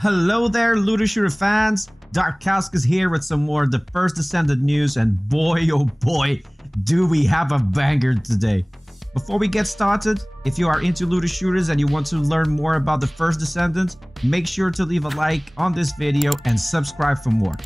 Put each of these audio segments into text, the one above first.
Hello there, Looter Shooter fans! Dark is here with some more The First Descendant news, and boy oh boy, do we have a banger today. Before we get started, if you are into looter shooters and you want to learn more about The First Descendant, make sure to leave a like on this video and subscribe for more.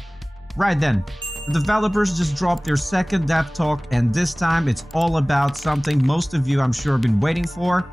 Right then, the developers just dropped their second dev talk and this time it's all about something most of you I'm sure have been waiting for.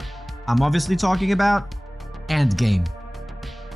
I'm obviously talking about Endgame.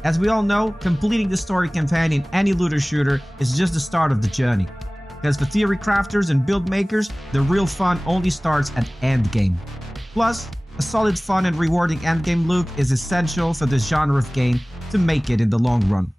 As we all know, completing the story campaign in any looter shooter is just the start of the journey. Because for theory crafters and build makers, the real fun only starts at endgame. Plus, a solid fun and rewarding endgame loop is essential for this genre of game to make it in the long run.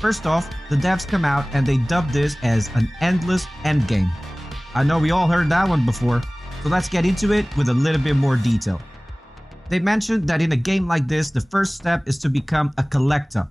First off, the devs come out and they dub this as an endless endgame. I know we all heard that one before, so let's get into it with a little bit more detail. They mentioned that in a game like this, the first step is to become a collector,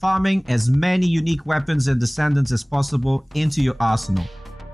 farming as many unique weapons and descendants as possible into your arsenal.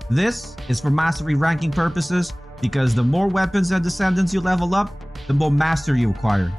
This is for mastery ranking purposes because the more weapons and descendants you level up, the more mastery you acquire.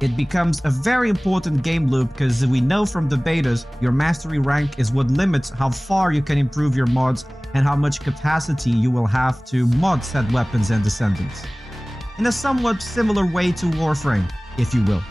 It becomes a very important game loop because we know from the betas, your mastery rank is what limits how far you can improve your mods and how much capacity you will have to mod said weapons and descendants. In a somewhat similar way to Warframe, if you will.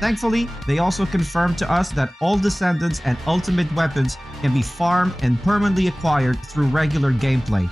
Thankfully, they also confirmed to us that all Descendants and Ultimate weapons can be farmed and permanently acquired through regular gameplay.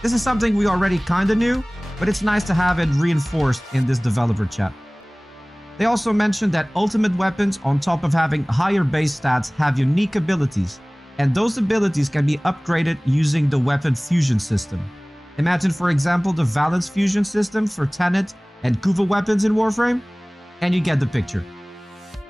This is something we already kinda knew, but it's nice to have it reinforced in this developer chat. They also mentioned that ultimate weapons on top of having higher base stats have unique abilities, and those abilities can be upgraded using the weapon fusion system. Imagine for example the Valence fusion system for Tenet and Kuva weapons in Warframe, and you get the picture.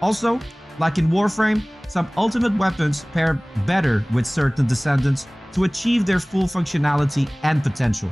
Also, like in Warframe, some ultimate weapons pair better with certain descendants to achieve their full functionality and potential.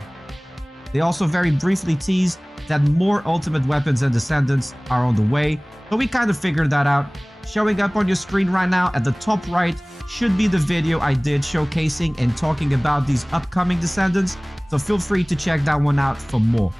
They also very briefly tease that more ultimate weapons and descendants are on the way, but we kind of figured that out. Showing up on your screen right now at the top right should be the video I did showcasing and talking about these upcoming descendants, so feel free to check that one out for more.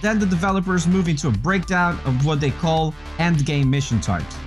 Then the developers move into a breakdown of what they call endgame mission types.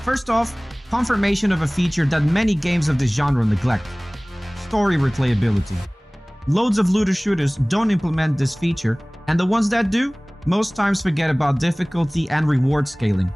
First off, confirmation of a feature that many games of this genre neglect. Story replayability. Loads of looter shooters don't implement this feature, and the ones that do, most times forget about difficulty and reward scaling.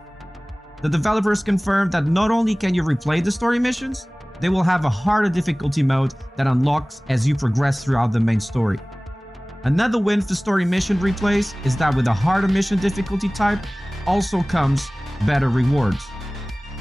The developers confirmed that not only can you replay the story missions, they will have a harder difficulty mode that unlocks as you progress throughout the main story. Another win for story mission replays is that with a harder mission difficulty type also comes better rewards.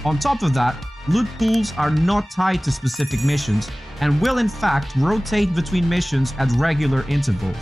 On top of that, loot pools are not tied to specific missions and will in fact rotate between missions at regular intervals.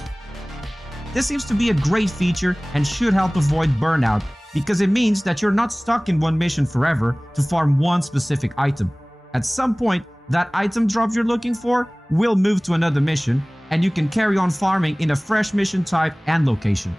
This seems to be a great feature and should help avoid burnout because it means that you're not stuck in one mission forever to farm one specific item. At some point, that item drop you're looking for will move to another mission and you can carry on farming in a fresh mission type and location.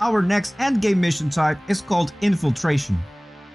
Our next endgame mission type is called Infiltration.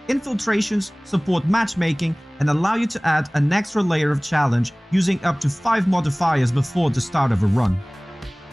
Infiltrations support matchmaking and allow you to add an extra layer of challenge using up to 5 modifiers before the start of a run.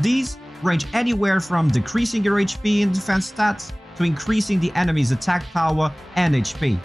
These range anywhere from decreasing your HP and defense stats to increasing the enemy's attack power and HP.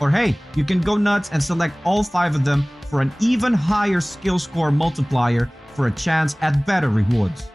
Or hey, you can go nuts and select all 5 of them for an even higher skill score multiplier for a chance at better rewards.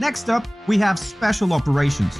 Next up, we have Special Operations.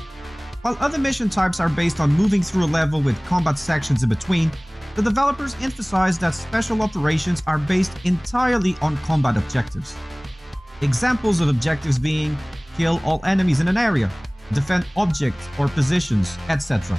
While other mission types are based on moving through a level with combat sections in between, the developers emphasize that Special Operations are based entirely on combat objectives. Examples of objectives being kill all enemies in an area, defend objects or positions, etc.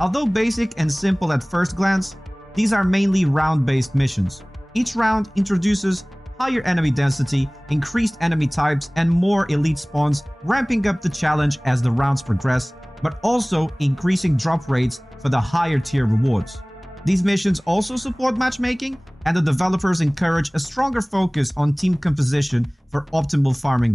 Although basic and simple at first glance, these are mainly round-based missions. Each round introduces higher enemy density, increased enemy types, and more elite spawns, ramping up the challenge as the rounds progress, but also increasing drop rates for the higher tier rewards. These missions also support matchmaking, and the developers encourage a stronger focus on team composition for optimal farming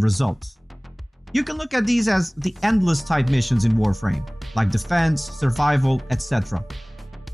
results. You can look at these as the endless type missions in Warframe, like defense, survival, etc.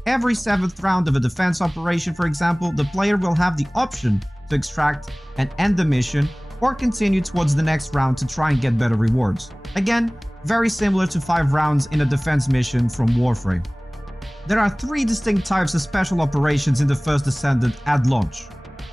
Every 7th round of a defense operation, for example, the player will have the option to extract and end the mission or continue towards the next round to try and get better rewards. Again, very similar to 5 rounds in a defense mission from Warframe. There are three distinct types of special operations in the First Descendant at launch.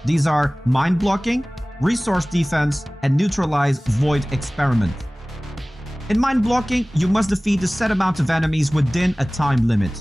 These are Mine Blocking, Resource Defense, and Neutralize Void Experiment. In Mine Blocking, you must defeat a set amount of enemies within a time limit.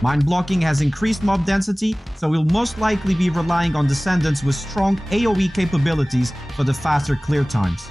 Mine Blocking has increased mob density, so we'll most likely be relying on Descendants with strong AoE capabilities for the faster clear times.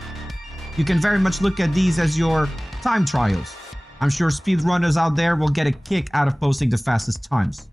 You can very much look at these as your time trials. I'm sure speedrunners out there will get a kick out of posting the fastest times.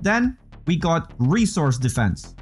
Then, we got Resource Defense.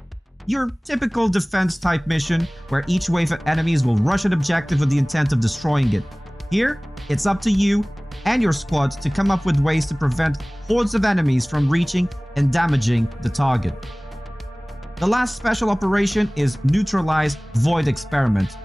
Your typical defense type mission where each wave of enemies will rush an objective with the intent of destroying it. Here, it's up to you and your squad to come up with ways to prevent hordes of enemies from reaching and damaging the target. The last special operation is Neutralize Void Experiment,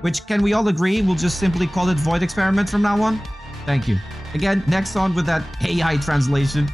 which can we all agree we'll just simply call it Void Experiment from now on? Thank you. Again, Nexon with that AI translation.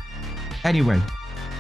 Anyway,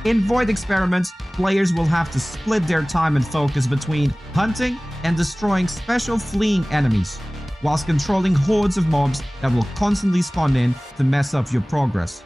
in Void Experiments, players will have to split their time and focus between hunting and destroying special fleeing enemies, whilst controlling hordes of mobs that will constantly spawn in to mess up your progress.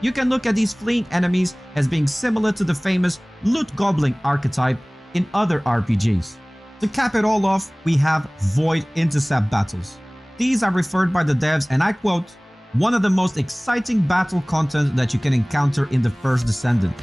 You can look at these fleeing enemies as being similar to the famous Loot Goblin archetype in other RPGs. To cap it all off, we have Void Intercept battles. These are referred by the devs and I quote, one of the most exciting battle content that you can encounter in the first Descendant.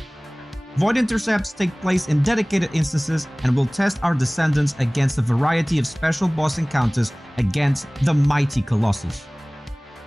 Void intercepts take place in dedicated instances and will test our descendants against a variety of special boss encounters against the mighty Colossus.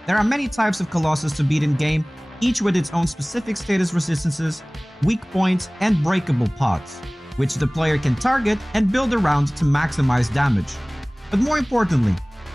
There are many types of Colossus to beat in game, each with its own specific status resistances, weak points, and breakable parts, which the player can target and build around to maximize damage. But more importantly,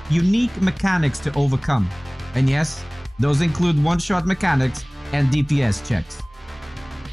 unique mechanics to overcome. And yes, those include one-shot mechanics and DPS checks.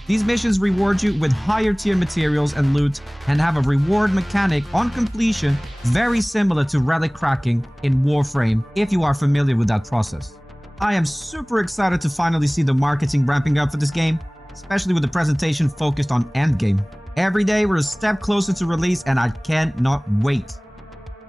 These missions reward you with higher tier materials and loot and have a reward mechanic on completion very similar to relic cracking in Warframe if you are familiar with that process. I am super excited to finally see the marketing ramping up for this game, especially with the presentation focused on endgame. Every day we're a step closer to release and I cannot wait.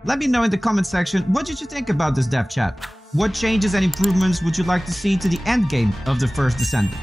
Let me know in the comment section what did you think about this dev chat? What changes and improvements would you like to see to the endgame of the first Descendant?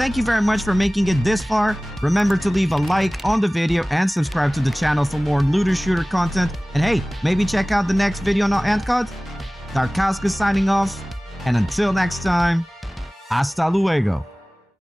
Thank you very much for making it this far. Remember to leave a like on the video and subscribe to the channel for more looter shooter content. And hey, maybe check out the next video on our card. Darkauscus signing off. And until next time, hasta luego.